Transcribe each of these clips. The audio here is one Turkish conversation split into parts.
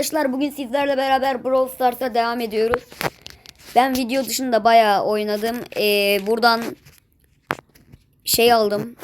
Arkadaşlar bugün sizlerle beraber Brawl Stars'a devam ediyoruz. Ben video dışında bayağı oynadım. Ee, buradan şey aldım.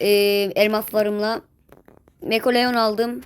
Ee, elmaslarımla. Mekoleon aldım.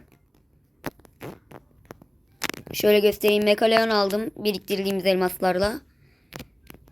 Şöyle göstereyim. Mekoleon aldım. Biriktirdiğimiz elmaslarla.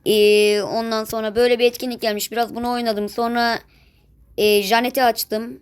Ee, ondan sonra böyle bir etkinlik gelmiş. Biraz bunu oynadım. Sonra e, Janet'i açtım.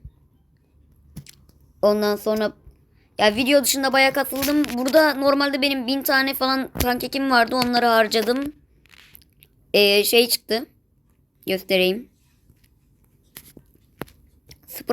Ondan sonra ya video dışında bayağı katıldım. Burada normalde benim bin tane falan pankekim vardı. Onları harcadım. Ee, şey çıktı. Göstereyim.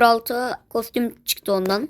06 kostüm çıktı ondan.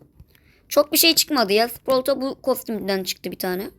Çok bir şey çıkmadı ya. 06 bu kostümden çıktı bir tane.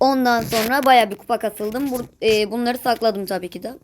Ondan sonra bayağı bir kupa kasıldım. Bur e, bunları sakladım tabii ki de.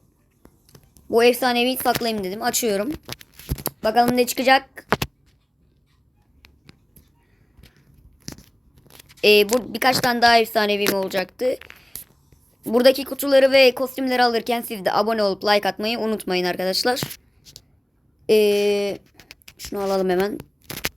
Bu efsanevi saklayayım dedim. Açıyorum. Bakalım ne çıkacak. Ee, bu birkaç tane daha efsanevim olacaktı. Buradaki kutuları ve kostümleri alırken siz de abone olup like atmayı unutmayın arkadaşlar. Ee, şunu alalım hemen.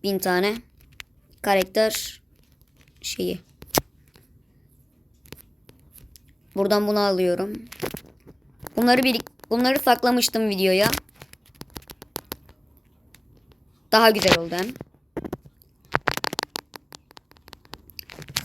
Bin tane. Karakter şeyi. Buradan bunu alıyorum. Bunları bir bunları saklamıştım videoya. Daha güzel oldu hem.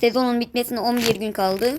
Sezonun bitmesine 11 gün kaldı.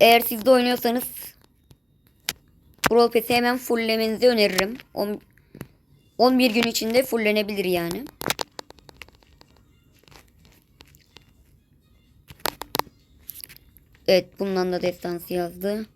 Eğer siz de oynuyorsanız Brawl Pass'i hemen fulllemenizi öneririm. On- 11 gün içinde fulllenebilir yani. Evet bundan da destansı yazdı.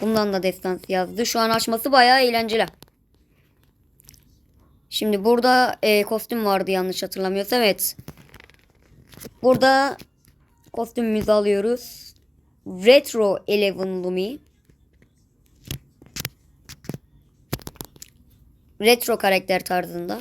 Bundan da destansı yazdı. Şu an açması bayağı eğlenceli. Şimdi burada e, kostüm vardı yanlış hatırlamıyorsam. Evet. Burada kostümümüzü alıyoruz. Retro Eleven Lumi. Retro karakter tarzında.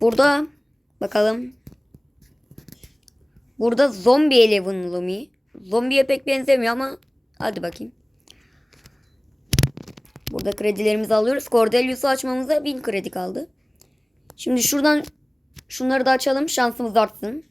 Burada bakalım. Burada Zombie Eleven Lumi. Zombiye pek benzemiyor ama hadi bakayım. Burada kredilerimizi alıyoruz. Cordelius'u açmamıza 1000 kredi kaldı. Şimdi şuradan şunları da açalım. Şansımız artsın.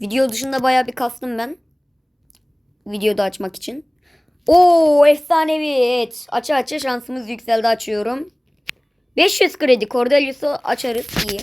Video dışında bayağı bir kastım ben. Videoda açmak için. Oo efsanevi. Evet. Aça aça şansımız yükseldi açıyorum. 500 kredi Cordelius'u açarız. iyi.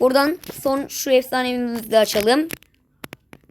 Buradan son şu efsanevimizi de açalım.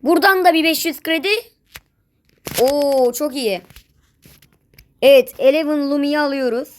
Buradan da bir 500 kredi. Oo çok iyi. Evet Eleven Lumi'yi alıyoruz.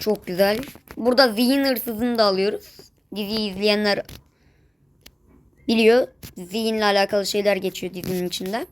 Çok güzel. Burada zihin hırsızını da alıyoruz. Diziyi izleyenler biliyor. Zihinle alakalı şeyler geçiyor dizinin içinde.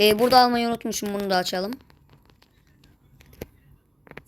Ee, burada almayı unutmuşum. Bunu da açalım.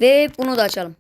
Ve bunu da açalım.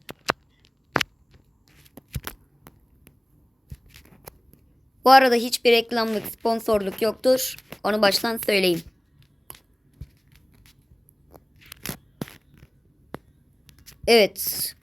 Bu arada hiçbir reklamlık, sponsorluk yoktur. Onu baştan söyleyeyim. Evet.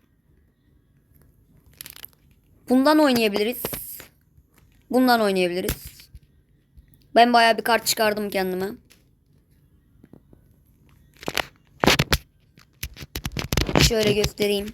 Bundan oynayabiliriz. Bundan oynayabiliriz. Ben bayağı bir kart çıkardım kendime. Şöyle göstereyim.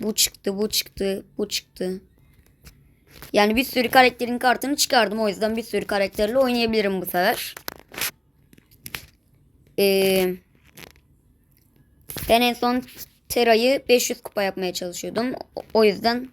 Bu çıktı, bu çıktı, bu çıktı. Yani bir sürü karakterin kartını çıkardım. O yüzden bir sürü karakterle oynayabilirim bu sefer. Ee, ben en son Tera'yı 500 kupa yapmaya çalışıyordum. O- yüzden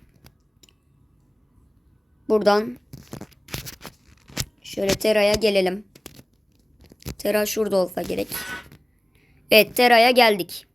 buradan şöyle Tera'ya gelelim. Tera şurada olsa gerek. Evet Tera'ya geldik.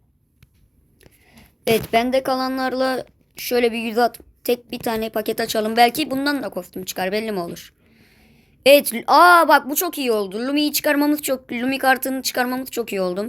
Evet bende kalanlarla şöyle bir 160 tek bir tane paket açalım. Belki bundan da kostüm çıkar belli mi olur? Evet. Aa bak bu çok iyi oldu. Lumi'yi çıkarmamız çok Lumi kartını çıkarmamız çok iyi oldu.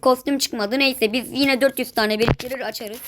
Kostüm çıkmadı. Neyse biz yine 400 tane biriktirir açarız.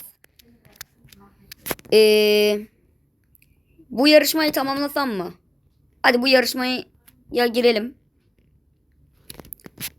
Ee, bu yarışmayı tamamlasam mı? Hadi bu yarışmayı ya girelim.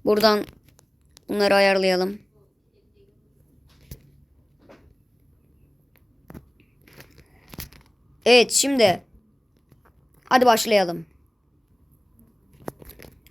Buradan bunları ayarlayalım. Evet şimdi. Hadi başlayalım.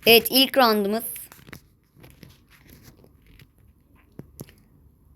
Evet ilk roundumuz.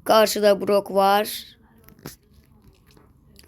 Karşıda Brock var.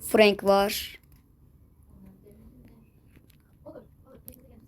Frank var.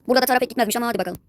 Burada da taraf pek gitmezmiş ama hadi bakalım.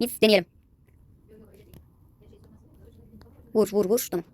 Biz deneyelim. Vur vur vur. Tamam.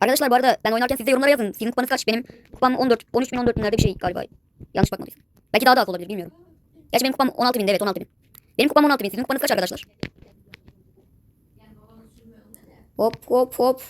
Arkadaşlar bu arada ben oynarken siz de yorumlara yazın. Sizin kupanız kaç? Benim kupam 14, 13 bin 14 binlerde bir şey galiba. Yanlış bakmadıysam. Belki daha da az olabilir bilmiyorum. Gerçi benim kupam 16 binde evet 16 bin. Benim kupam 16 bin. Sizin kupanız kaç arkadaşlar? Hop hop hop.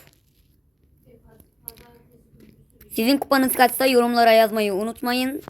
Sizin kupanız kaçsa yorumlara yazmayı unutmayın.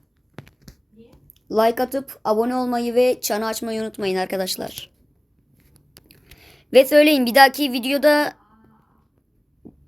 Like atıp abone olmayı ve çanı açmayı unutmayın arkadaşlar. Ve söyleyin bir dahaki videoda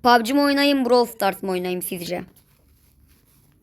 PUBG mi oynayayım Brawl Stars mı oynayayım sizce?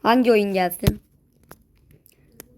Hangi oyun gelsin?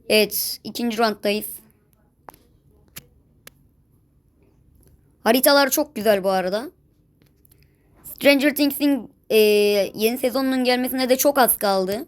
Evet ikinci rounddayız. Haritalar çok güzel bu arada. Stranger Things'in e, yeni sezonunun gelmesine de çok az kaldı.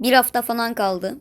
Bir hafta falan kaldı.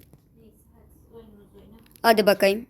Hadi bakayım.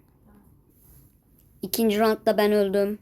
İkinci roundda ben öldüm.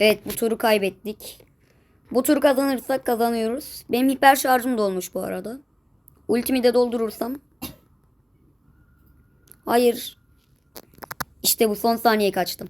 Evet bu turu kaybettik. Bu turu kazanırsak kazanıyoruz. Benim hiper şarjım dolmuş bu arada. Ultimi de doldurursam. Hayır. İşte bu son saniye kaçtım.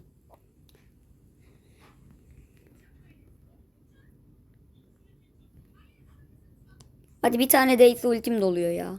Hadi bir tane değse ultim doluyor ya.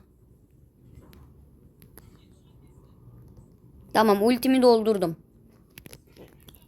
Tamam ultimi doldurdum.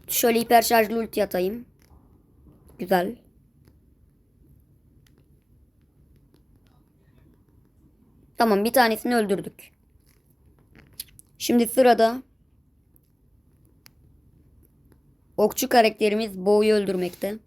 Şöyle hiper şarjlı ulti atayım. Güzel. Tamam bir tanesini öldürdük. Şimdi sırada okçu karakterimiz Bo'yu öldürmekte.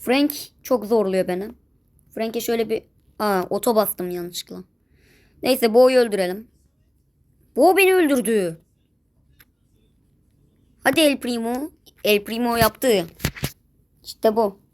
Frank çok zorluyor beni. Frank'e şöyle bir... Aa oto bastım yanlışlıkla. Neyse Bo'yu öldürelim. Bo beni öldürdü. Hadi El Primo. El Primo yaptı. İşte bu.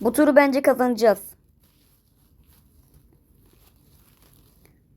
Bu turu bence kazanacağız.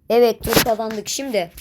Evet tur kazandık şimdi.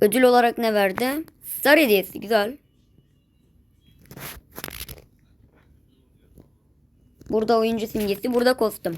Ödül olarak ne verdi? Star hediyesi güzel. Burada oyuncu simgesi, burada kostüm.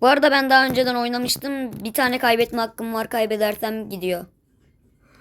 Bu arada ben daha önceden oynamıştım. Bir tane kaybetme hakkım var. Kaybedersem gidiyor.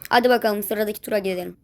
Hadi bakalım sıradaki tura gidelim.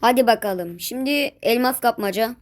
Hadi bakalım. Şimdi elmas kapmaca.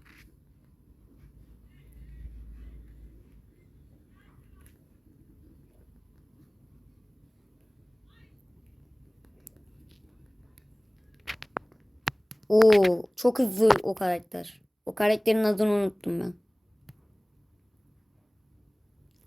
Oo, çok hızlı o karakter. O karakterin adını unuttum ben.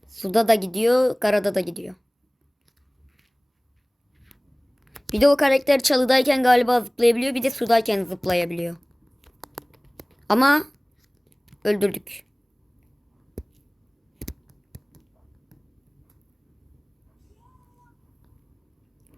Suda da gidiyor, karada da gidiyor. Bir de o karakter çalıdayken galiba zıplayabiliyor, bir de sudayken zıplayabiliyor. Ama öldürdük.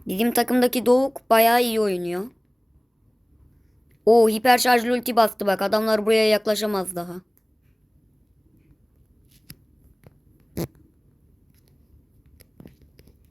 Bizim takımdaki Doğuk bayağı iyi oynuyor. O hiper şarjlı ulti bastı bak. Adamlar buraya yaklaşamaz daha.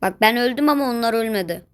Bak ben öldüm ama onlar ölmedi.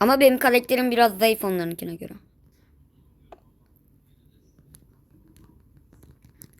Ama benim karakterim biraz zayıf onlarınkine göre.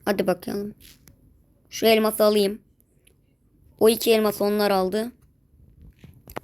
Hadi bakalım. Şu elması alayım. O iki elması onlar aldı.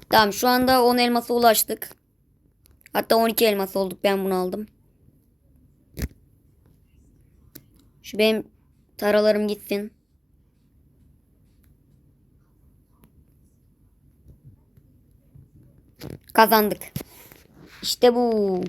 Tamam şu anda 10 elmasa ulaştık. Hatta 12 elmas olduk. Ben bunu aldım. Şu benim taralarım gitsin. Kazandık. İşte bu.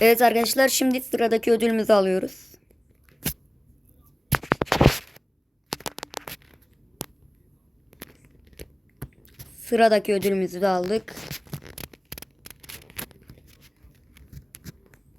Evet arkadaşlar şimdi sıradaki ödülümüzü alıyoruz. Sıradaki ödülümüzü de aldık.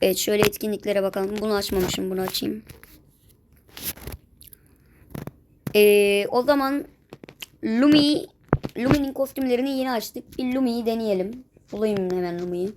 Evet şöyle etkinliklere bakalım. Bunu açmamışım. Bunu açayım. Ee, o zaman Lumi Lumi'nin kostümlerini yeni açtık. Bir Lumi'yi deneyelim. Bulayım hemen Lumi'yi.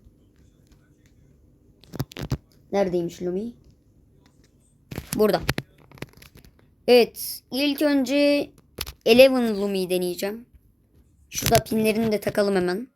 Neredeymiş Lumi? Burada. Evet. ilk önce Eleven Lumi'yi deneyeceğim. Şurada pinlerini de takalım hemen.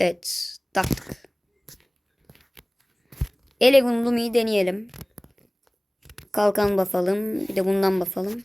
Evet. Taktık. Eleven Lumi'yi deneyelim. Kalkan basalım. Bir de bundan basalım.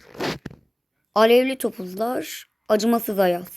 Alevli topuzlar. Acımasız ayaz.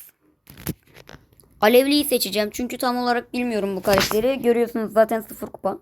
Alevliyi seçeceğim. Çünkü tam olarak bilmiyorum bu karakteri. Görüyorsunuz zaten sıfır kupa.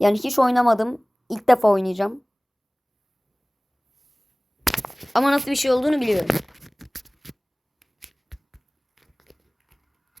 Yani hiç oynamadım. İlk defa oynayacağım. Ama nasıl bir şey olduğunu biliyorum.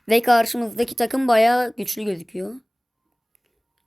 Ve karşımızdaki takım bayağı güçlü gözüküyor.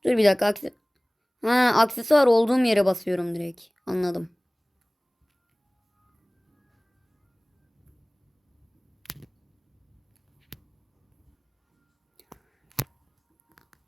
Dur bir dakika. Ha, aksesuar olduğum yere basıyorum direkt. Anladım.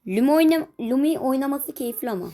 Lumi, oyna Lumi oynaması keyifli ama.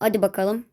Hadi bakalım.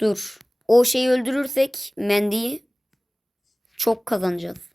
Dur. O şeyi öldürürsek Mendy'yi çok kazanacağız.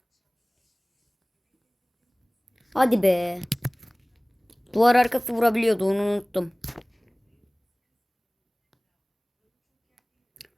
Hadi be. Duvar arkası vurabiliyordu onu unuttum.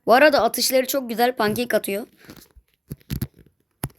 Bu arada atışları çok güzel pankek atıyor.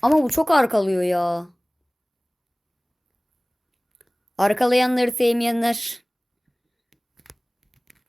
Ama bu çok arkalıyor ya. Arkalayanları sevmeyenler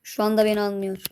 şu anda beni anlıyor.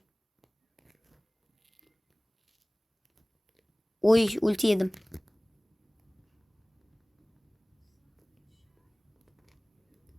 Oy ulti yedim.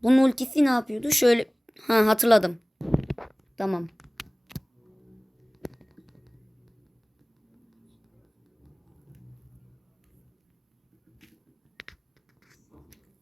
Bunun ultisi ne yapıyordu? Şöyle ha hatırladım. Tamam.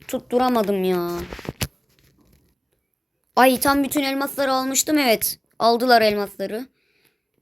Tutturamadım ya. Ay tam bütün elmasları almıştım evet. Aldılar elmasları.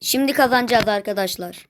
Şimdi kazanacağız arkadaşlar.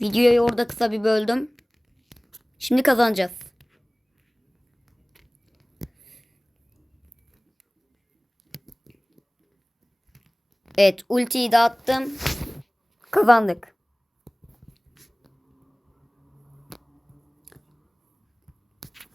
Videoyu orada kısa bir böldüm. Şimdi kazanacağız. Evet ultiyi de attım. Kazandık.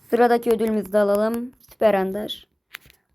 Sıradaki ödülümüzü de alalım. Süper Ender.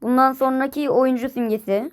Bundan sonraki oyuncu simgesi.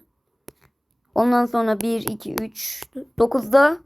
Ondan sonra 1, 2, 3, 9'da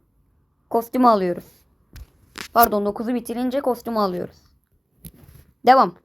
kostümü alıyoruz. Pardon 9'u bitirince kostümü alıyoruz. Devam.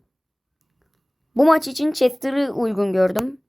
Bu maç için Chester'ı uygun gördüm.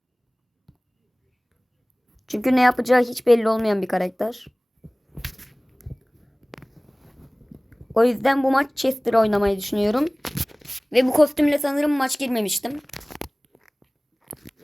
Çünkü ne yapacağı hiç belli olmayan bir karakter. O yüzden bu maç Chester oynamayı düşünüyorum. Ve bu kostümle sanırım maç girmemiştim.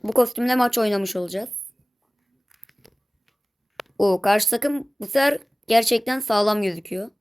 Bu kostümle maç oynamış olacağız. O karşı takım bu sefer gerçekten sağlam gözüküyor.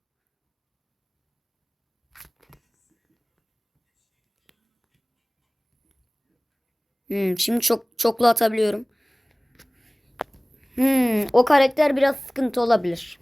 Hmm, şimdi çok çoklu atabiliyorum. Hmm, o karakter biraz sıkıntı olabilir.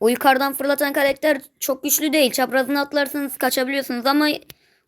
O yukarıdan fırlatan karakter çok güçlü değil. Çaprazını atlarsanız kaçabiliyorsunuz ama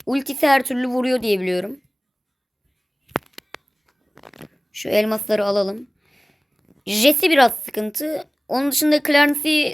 ultisi her türlü vuruyor diye biliyorum. Şu elmasları alalım. Jesse biraz sıkıntı. Onun dışında Clancy,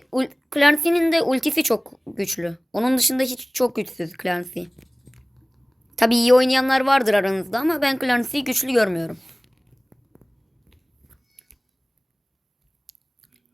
Clancy'nin de ultisi çok güçlü. Onun dışında hiç çok güçsüz Clancy. Tabii iyi oynayanlar vardır aranızda ama ben Clancy'yi güçlü görmüyorum.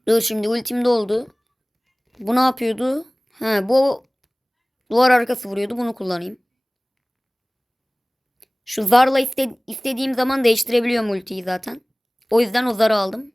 Dur şimdi ultim doldu. Bu ne yapıyordu? Ha bu duvar arkası vuruyordu. Bunu kullanayım. Şu zarla iste istediğim zaman değiştirebiliyorum ultiyi zaten. O yüzden o zarı aldım.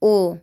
O.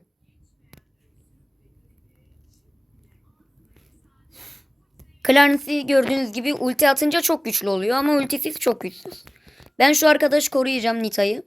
Clarence gördüğünüz gibi ulti atınca çok güçlü oluyor ama ultisiz çok güçsüz. Ben şu arkadaşı koruyacağım Nita'yı.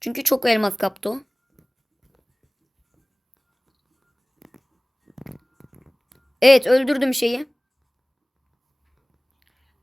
Çünkü çok elmas kaptı o. Evet öldürdüm şeyi.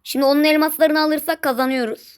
Şimdi onun elmaslarını alırsak kazanıyoruz.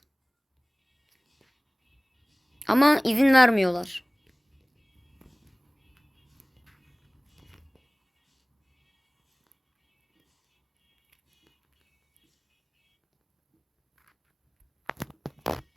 Ama izin vermiyorlar.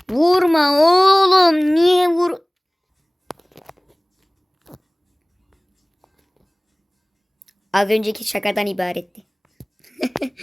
Vurma oğlum. Niye vur? Az önceki şakadan ibaretti.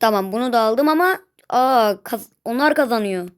Tamam bunu da aldım ama aa kaz- onlar kazanıyor.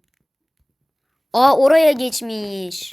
Aa oraya geçmiş.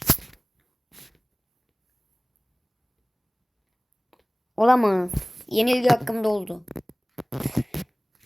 Olamaz. Yenilgi hakkımda oldu.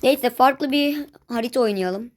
Neyse farklı bir harita oynayalım.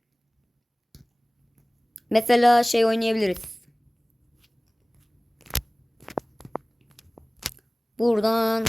Mesela şey oynayabiliriz. Buradan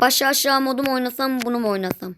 Baş aşağı modu mu oynasam bunu mu oynasam?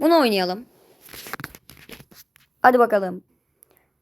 Bunu oynayalım. Hadi bakalım.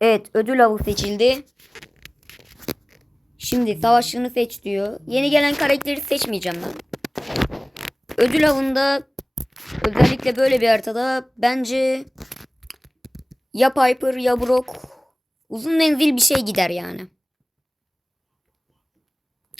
Evet ödül avı seçildi. Şimdi savaşçını seç diyor. Yeni gelen karakteri seçmeyeceğim ben. Ödül avında özellikle böyle bir haritada bence ya Piper ya Brock uzun menzil bir şey gider yani.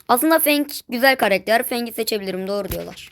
Aslında Feng güzel karakter. Feng'i seçebilirim. Doğru diyorlar.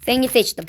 Feng'i seçtim.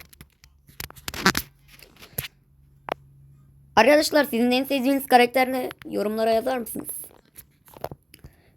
Arkadaşlar sizin en sevdiğiniz karakter ne? Yorumlara yazar mısınız?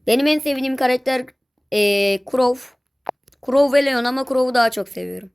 Benim en sevdiğim karakter ee, Crow. Crow ve Leon ama Crow'u daha çok seviyorum.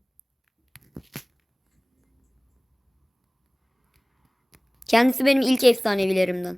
Kendisi benim ilk efsanevilerimden.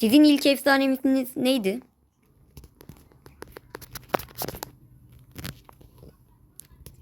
Sizin ilk efsaneniz neydi?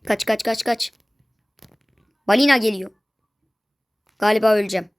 Kaç kaç kaç kaç. Balina geliyor. Galiba öleceğim.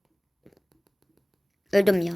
Öldüm ya.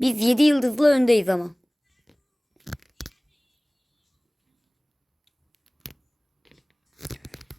Biz 7 yıldızlı öndeyiz ama.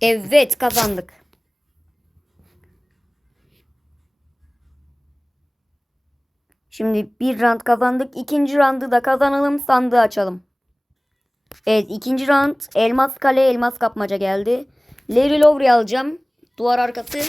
Evet kazandık. Şimdi bir round kazandık. İkinci roundu da kazanalım. Sandığı açalım. Evet ikinci round elmas kale elmas kapmaca geldi. Larry Lowry alacağım. Duvar arkası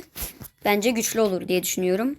bence güçlü olur diye düşünüyorum.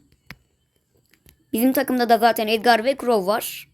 Bizim takımda da zaten Edgar ve Crow var.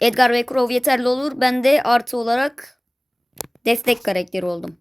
Edgar ve Crow yeterli olur. Ben de artı olarak destek karakteri oldum.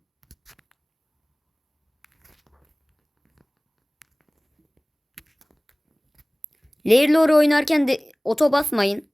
Larry Lore oynarken de oto basmayın.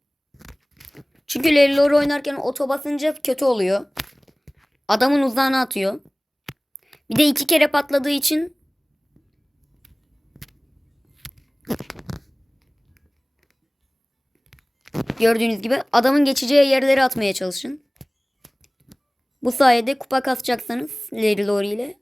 Çünkü Larry Lore oynarken oto basınca kötü oluyor. Adamın uzağına atıyor. Bir de iki kere patladığı için gördüğünüz gibi adamın geçeceği yerlere atmaya çalışın. Bu sayede kupa kasacaksanız Larry Lore ile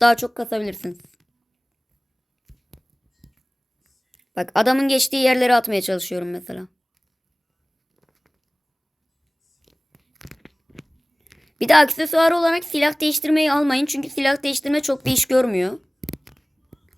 daha çok kasabilirsiniz. Bak adamın geçtiği yerlere atmaya çalışıyorum mesela. Bir de aksesuar olarak silah değiştirmeyi almayın. Çünkü silah değiştirme çok bir iş görmüyor.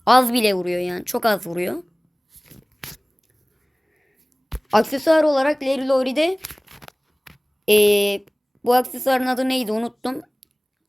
Az bile vuruyor yani. Çok az vuruyor. Aksesuar olarak Larry Lowry'de ee, bu aksesuarın adı neydi unuttum.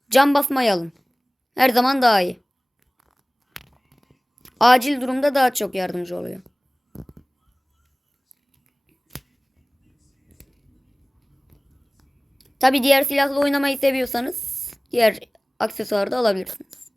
Cam basmayı alın. Her zaman daha iyi. Acil durumda daha çok yardımcı oluyor. Tabi diğer silahla oynamayı seviyorsanız diğer aksesuarı da alabilirsiniz.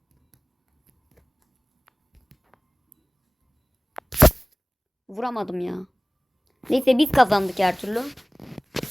Vuramadım ya. Neyse biz kazandık her türlü.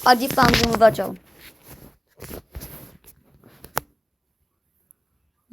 Hadi sandığımızı açalım.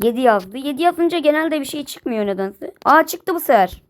7 yazdı. 7 yazınca genelde bir şey çıkmıyor nedense. Aa çıktı bu sefer.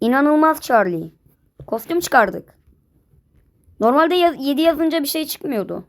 İnanılmaz Charlie. Kostüm çıkardık. Normalde 7 yazınca bir şey çıkmıyordu.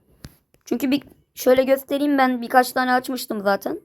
Çünkü bir şöyle göstereyim ben birkaç tane açmıştım zaten.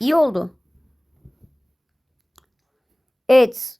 İyi oldu. Evet.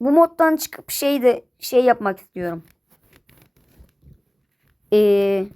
Bu moddan çıkıp şey de şey yapmak istiyorum. Ee,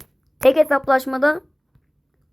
tek hesaplaşmada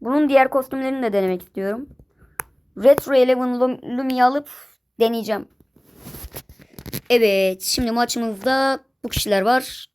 bunun diğer kostümlerini de denemek istiyorum. Retro Eleven Lum Lumia alıp deneyeceğim. Evet şimdi maçımızda bu kişiler var.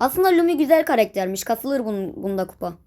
Aslında Lumi güzel karaktermiş. Kasılır bun, bunda kupa.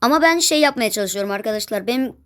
Ama ben şey yapmaya çalışıyorum arkadaşlar. Benim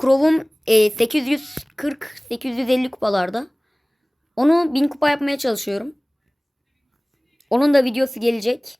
Crow'um 840-850 e, kupalarda. Onu 1000 kupa yapmaya çalışıyorum. Onun da videosu gelecek.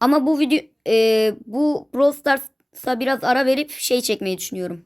Ama bu video e, bu Brawl Stars'a biraz ara verip şey çekmeyi düşünüyorum.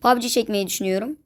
PUBG çekmeyi düşünüyorum.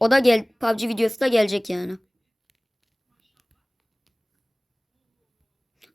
O da gel PUBG videosu da gelecek yani.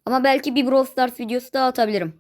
Ama belki bir Brawl Stars videosu da atabilirim.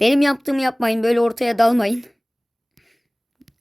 Benim yaptığımı yapmayın. Böyle ortaya dalmayın.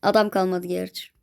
Adam kalmadı gerçi.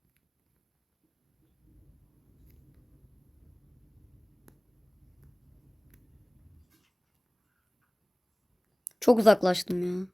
Çok uzaklaştım ya.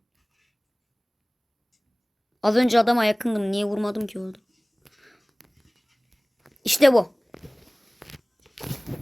Az önce adama yakındım. Niye vurmadım ki orada? İşte bu.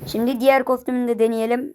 Şimdi diğer kostümünü de deneyelim.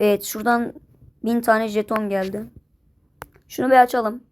Evet şuradan bin tane jeton geldi. Şunu bir açalım.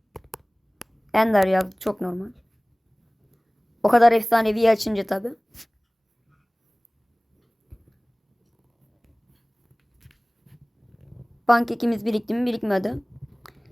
Ender yazdı çok normal. O kadar efsanevi açınca tabi. Pankekimiz birikti mi birikmedi.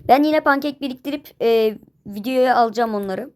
Ben yine pankek biriktirip e, videoya alacağım onları.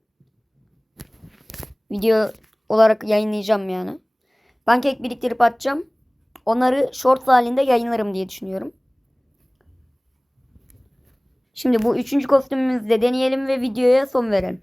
Video olarak yayınlayacağım yani. Pankek biriktirip atacağım. Onları shorts halinde yayınlarım diye düşünüyorum. Şimdi bu üçüncü kostümümüzü de deneyelim ve videoya son verelim.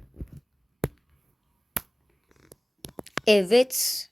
Evet.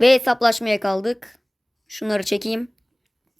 Ve hesaplaşmaya kaldık. Şunları çekeyim.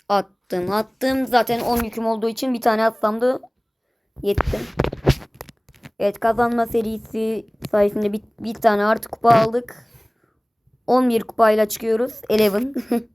Attım attım. Zaten 10 yüküm olduğu için bir tane atsam da yetti. Evet kazanma serisi sayesinde bir, bir tane artı kupa aldık. 11 kupayla çıkıyoruz. 11.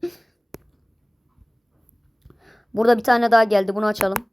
Burada bir tane daha geldi. Bunu açalım.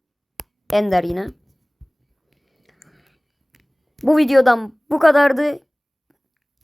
Ender yine. Bu videodan bu kadardı.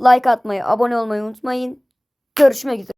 Like atmayı, abone olmayı unutmayın. Görüşmek üzere.